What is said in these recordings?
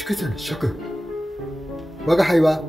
非粛女の諸君我が輩は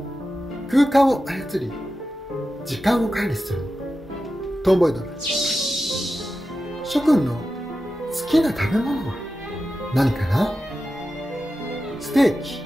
空間を操り時間を管理する。トンボイドル諸君の好きな食べ物は何かな？ステーキ。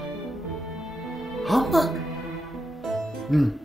ハンバーグ。うん。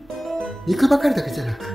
肉ばかりだけじゃなく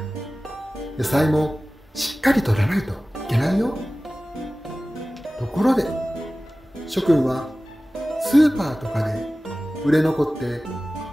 野菜もしっかりとらないといけないよ。ところで諸君はスーパーとかで売れ残って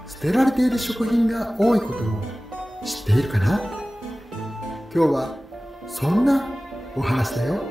捨てられている食品が多いことを知っているかな？今日はそんなお話だよ。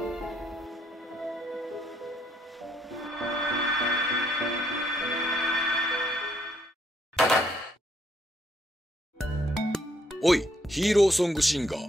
おいヒーローソングシンガー。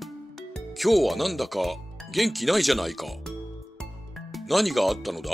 今日はなんだか元気ないじゃないか。何があったのだ？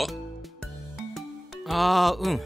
あーうん。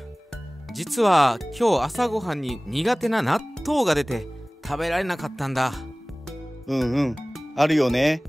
実は今日朝ごはんに苦手な納豆が出て食べられなかったんだ。うんうん。あるよね。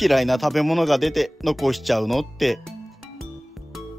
嫌いな食べ物が出て残しちゃうのって。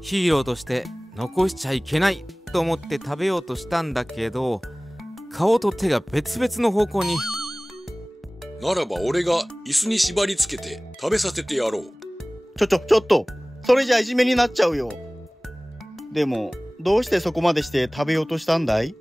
ヒーローとして残しちゃいけないと思って食べようとしたんだけど顔と手が別々の方向に。ならば俺が椅子に縛り付けて食べさせてやろう。ちょちょちょっと。それじゃいじめになっちゃうよでもどうしてそこまでして食べようとしたんだい？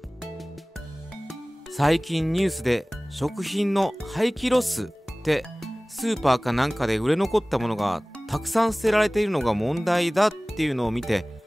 最近ニュースで食品の廃棄ロスってスーパーかなんかで売れ残ったものがたくさん捨てられているのが問題だっていうのを見て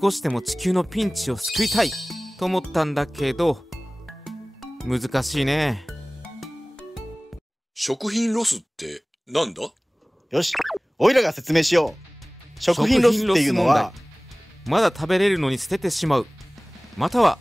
少しでも地球のピンチを救いたいと思ったんだけど難しいね。食品ロスってなんだ？よしおいらが説明しよう。食品ロスっていうのはまだ食べれるのに捨ててしまう。または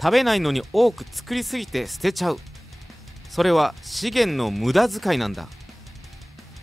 食べないのに多く作りすぎて捨てちゃう。それは資源の無駄遣いなんだ。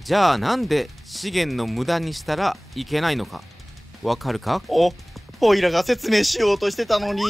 じゃあなんで資源の無駄にしたらいけないのか。わかるか？おおいらが説明しようとしてたのに。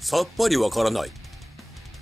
さっぱりわからない。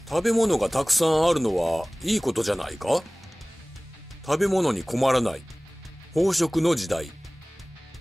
食べ物がたくさんあるのはいいことじゃないか？食べ物に困らない。飽食の時代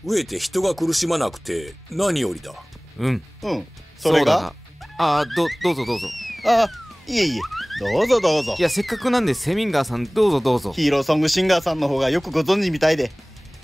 飢えて人が苦しまなくて何よりだ？うん。うん。それが？うだがああどどうぞどうぞ。あいえいえ。どうぞどうぞ。いやせっかくなんでセミンガーさんどうぞどうぞ。ヒーローソングシンガーさんの方がよくご存知みたいで。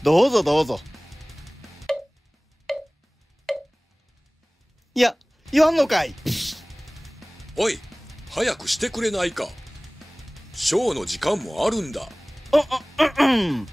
どうぞどうぞ。いや言わんのかい。おい早くしてくれないか。ショーの時間もあるんだ。うん。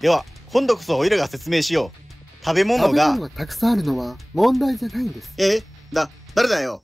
では今度こそおいらが説明しよう食べ物食べが物がたくさんあるのは問題じゃないんです。えだ誰だよ。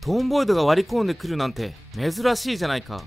トーンボイドが割り込んでくるなんて珍しいじゃないか。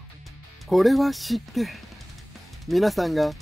これは湿気。皆さんが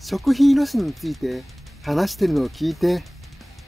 食品ロスについて話してるのを聞いて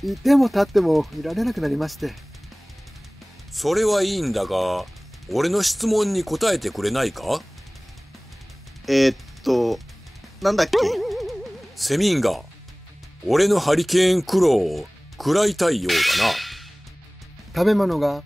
いても立ってもいられなくなりまして。それはいいんだが俺の質問に答えてくれないか？えー、っとなんだっけ？セミンガー。俺のハリケーンクローを食らいたいようだな。食べ物が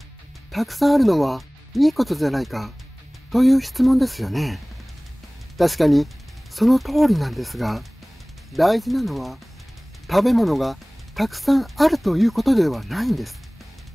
たくさんあるのはいいことじゃないかという質問ですよね。確かにその通りなんですが大事なのは食べ物がたくさんあるということではないんです。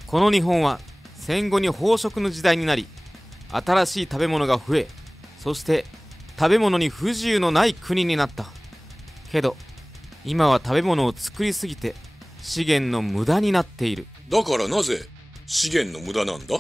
この日本は戦後に飽食の時代になり新しい食べ物が増えそして食べ物に不自由のない国になった。けど今は食べ物を作りすぎて資源の無駄になっている。だからなぜ資源の無駄なんだ？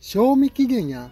賞味期限や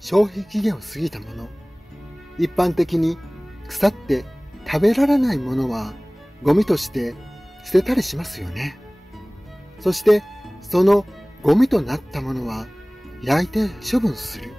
消費期限を過ぎたもの。一般的に腐って食べられないものはゴミとして捨てたりしますよね。そしてそのゴミとなったものは焼いて処分する。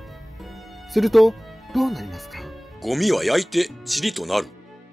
するとどうなりますか？ゴミは焼いて塵となる。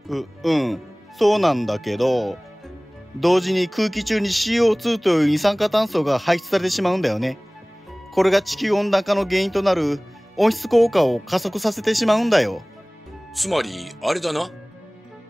ううん。そうなんだけど同時に空気中に CO2 という二酸化炭素が排出されてしまうんだよね。これが地球温暖化の原因となる温室効果を加速させてしまうんだよ。つまりあれだな。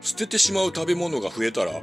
捨ててしまう食べ物が増えたら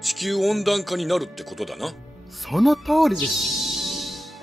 地球温暖化になるってことだな。その通りです。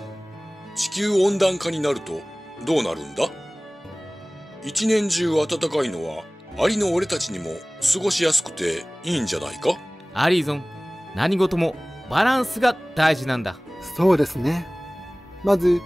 地球温暖化になるとどうなるんだ？一年中暖かいのはアリの俺たちにも過ごしやすくていいんじゃないか？アリーゾン何事もバランスが大事なんだそうですね。まず、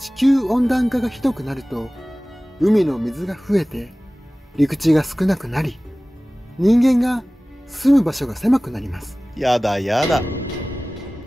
地球温暖化がひどくなると、海の水が増えて、陸地が少なくなり、人間が住む場所が狭くなります。やだやだ。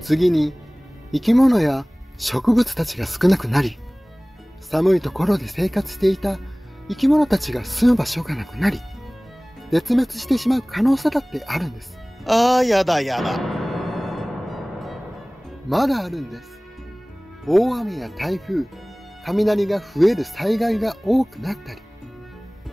次に、生き物や植物たちが少なくなり、寒いところで生活していた生き物たちが住む場所がなくなり、絶滅してしまう可能性だってあるんです。ああ、やだやだ。まだあるんです。大雨や台風、雷が増える災害が多くなったり、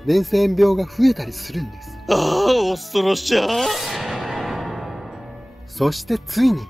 伝染病が増えたりするんです。ああ、恐ろしゃ。そしてついに、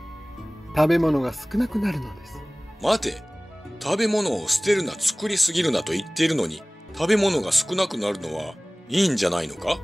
食べ物が少なくなるのです。待て。食べ物を捨てるな作りすぎるなと言っているのに、食べ物が少なくなるのはいいんじゃないのか？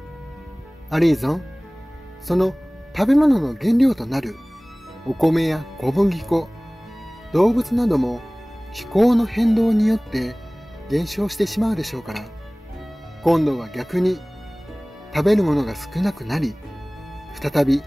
アリーゾン、その食べ物の原料となるお米や小麦粉、動物なども気候の変動によって減少してしまうでしょうから、今度は逆に食べるものが少なくなり、再び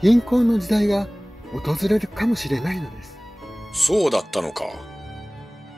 貧困の時代が訪れるかもしれないのです。そうだったのか。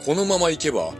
このまま行けば、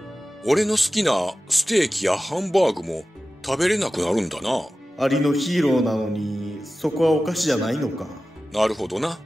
俺の好きなステーキやハンバーグも食べれなくなるんだな。アリのヒーローなのに、そこはおかしじゃないのか。なるほどな。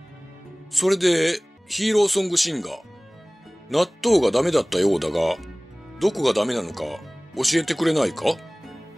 それで、ヒーローソングシンガー。納豆がダメだったようだが、どこがダメなのか教えてくれないか？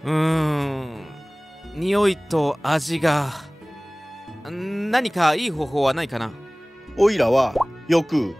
うーん匂いと味がん何かいい方法はないかな？おいらは、よく、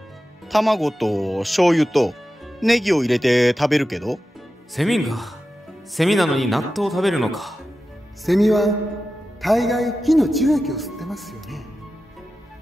卵と醤油とネギを入れて食べるけど、セミンがセミなのに納豆を食べるのかセミは大概木の樹液を吸ってますよね。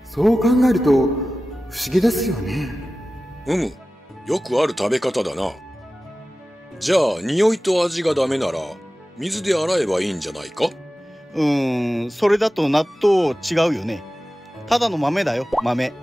そう考えると不思議ですよね。うむ。よくある食べ方だな。じゃあ、匂いと味がダメなら、水で洗えばいいんじゃないか？うーん、それだと納豆違うよね。ただの豆だよ、豆。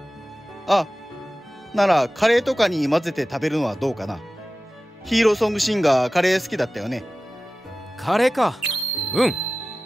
あ、ならカレーとかに混ぜて食べるのはどうかな？ヒーローソングシンガーカレー好きだったよね？カレーかうん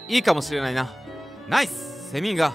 いいかもしれないなナイスセミンが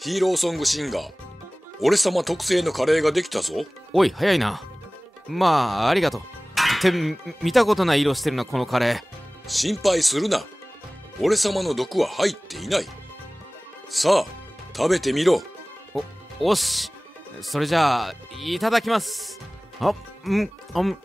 ヒーローソングシンガー。俺様特製のカレーができたぞ。おい早いなまあありがとうってみ見たことない色してるなこのカレー心配するな。俺様の毒は入っていない。さあ、食べてみろ。おし。それじゃあいただきます。あうんあんう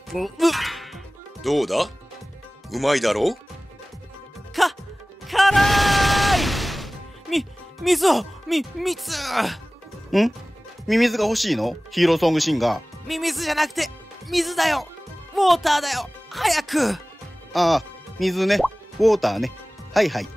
どうだ？うまいだろ？うか辛い。み水をみ水ん？ミミズが欲しいの？ヒーローソングシンガー。み水じゃなくて水だよ。ウォーターだよ。早く。ああ、水ね。ウォーターね。はいはい。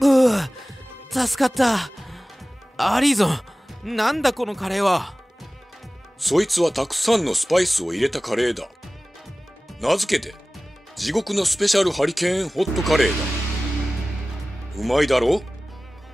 うう助かった。アリーゾンなんだこのカレーは？そいつはたくさんのスパイスを入れたカレーだ。名付けて、地獄のスペシャルハリケーンホットカレーだ。うまいだろ？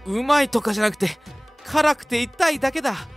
ううまいとかじゃなくて辛くて痛いだけだ。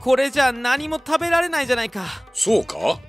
これじゃ何も食べられないじゃないか。そうか？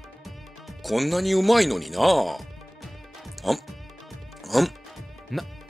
こんなにうまいのにな。あん、あん、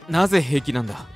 なぜ平気なんだ？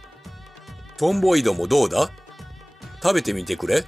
トンボイドもどうだ？食べてみてくれ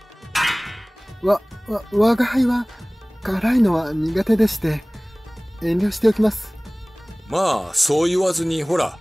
わ、わ、我が輩は辛いのは苦手でして、遠慮しておきます。まあ、そう言わずに、ほら、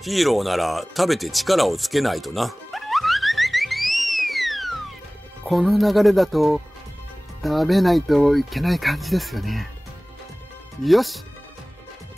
ヒーローなら食べて力をつけないとな。この流れだと食べないといけない感じですよね。よし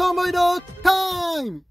トンボイドタイム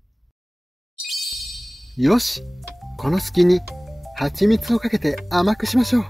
よしこの隙に蜂蜜をかけて甘くしましょう。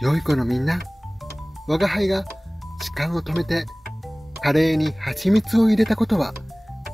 良い子のみんな、我が輩が時間を止めてカレーに蜂蜜を入れたことは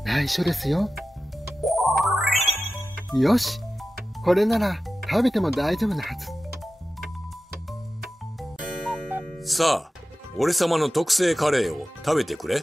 内緒ですよ。よしこれなら食べても大丈夫なはず。さあ、俺様の特製カレーを食べてくれ。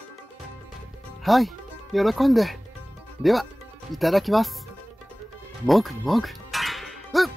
はい、喜んで。では、いただきます。もぐもぐ。うっ。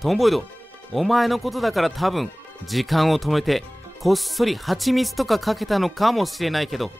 トンボイドお前のことだから多分時間を止めてこっそり蜂蜜とかかけたのかもしれないけど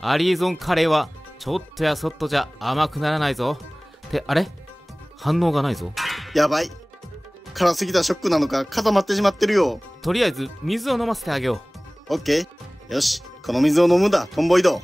アリーゾンカレーはちょっとやそっとじゃ甘くならないぞ。ってあれ？反応がないぞ。やばい。辛すぎたショックなのか固まってしまってるよ。とりあえず水を飲ませてあげよオッケー。よし。この水を飲むんだ。トンボイド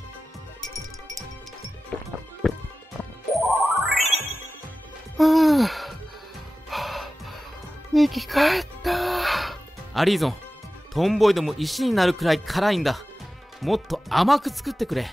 はあ、生き返った。うアリーゾントンボイドも石になるくらい辛いんだ。もっと甘く作ってくれ。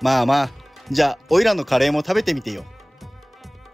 まあまあ。じゃあオイラのカレーも食べてみてよ。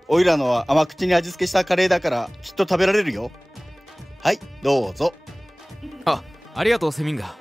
オイラのは甘口に味付けしたカレーだからきっと食べられるよ。はいどうぞ。あありがとうセミンガ。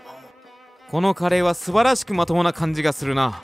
このカレーは素晴らしくまともな感じがするな。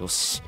よし。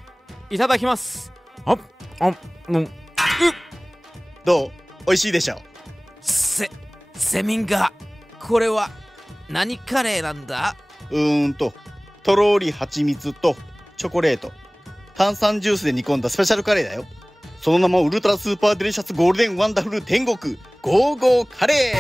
いただきます。あっあっうんどう？美味しいでしょセセミンガ。これは何カレーなんだ？うーんととろり蜂蜜とチョコレート。炭酸ジュースで煮込んだスペシャルカレーだよ。その名もウルトラスーパーデリシャスゴールデンワンダフル天国ゴーゴーカレ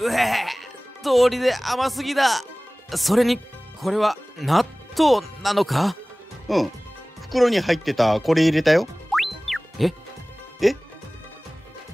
うえ通りで甘すぎだ。それにこれは納豆なのか？ーうん。袋に入ってたこれ入れたよ。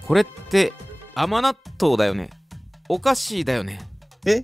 これって甘納豆だよね？お菓子だよね？え？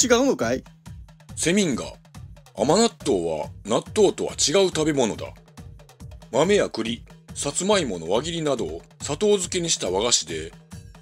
違うのかい？セミンガ甘納豆は納豆とは違う食べ物だ。豆や栗さつまいもの輪切りなどを砂糖漬けにした和菓子で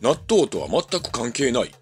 納豆とは全く関係ない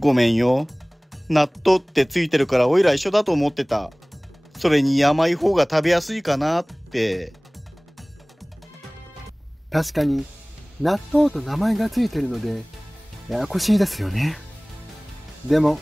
ごめんよ納豆ってついてるからおいら一緒だと思ってたそれに甘い方が食べやすいかなって確かに、納豆と名前がついてるので、ややこしいですよね。でも、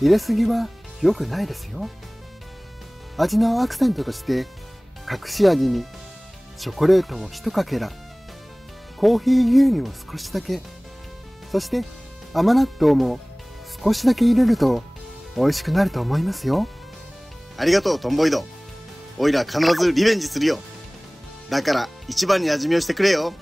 入れすぎは良くないですよ。味のアクセントとして、隠し味にチョコレートを一かけら、コーヒー牛乳を少しだけ、そして甘納豆も少しだけ入れると美味しくなると思いますよ。ありがとうトンボイド。おいら必ずリベンジするよ。だから一番に味見をしてくれよ。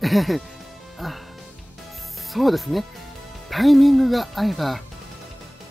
あそうですね。タイミングが合えば、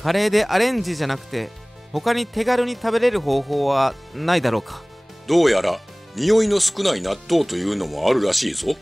カレーでアレンジじゃなくて他に手軽に食べれる方法はないだろうか。どうやら匂いの少ない納豆というのもあるらしいぞ。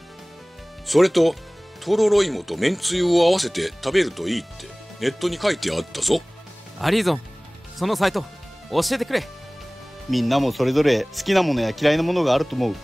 それととろろ芋とめんつゆを合わせて食べるといいってネットに書いてあったぞ。アリーゾンそのサイト教えてくれ。みんなもそれぞれ好きなものや嫌いなものがあると思う。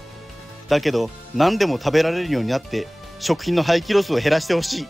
だけど何でも食べられるようになって食品の廃棄ロスを減らしてほしい。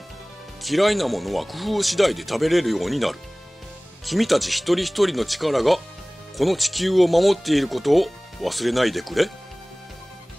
嫌いなものは工夫次第で食べれるようになる。君たち一人一人の力がこの地球を守っていることを忘れないでくれ。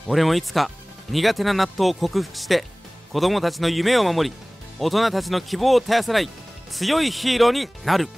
俺もいつか苦手な納豆を克服して子供たちの夢を守り大人たちの希望を絶やさない強いヒーローになる。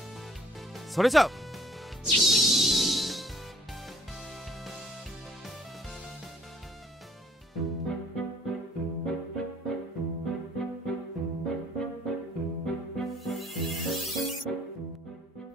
それじゃあ。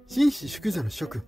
紳士淑女の諸君。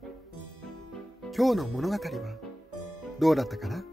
今日の物語はどうだったかな？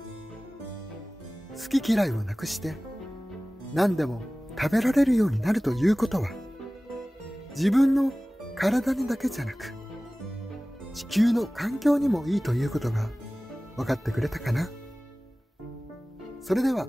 好き嫌いをなくして何でも食べられるようになるということは自分の体にだけじゃなく地球の環境にもいいということが分かってくれたかなそれでは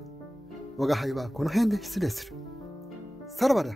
我が輩はこの辺で失礼する。さらばだ